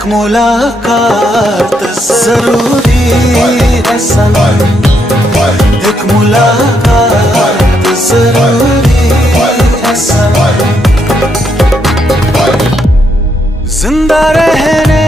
एक मुलाकात ज़रूरी है सनम एक मुलाकात ज़रूरी है सनम ज़िंदा रहने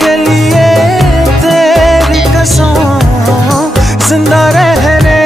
के लिए तेरी कसम, ज़िंदा रहने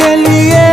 के लिए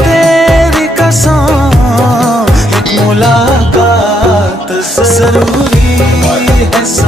तेरी कसम, एक मुलाकात ज़रूरी। है सनम एक मुलाकात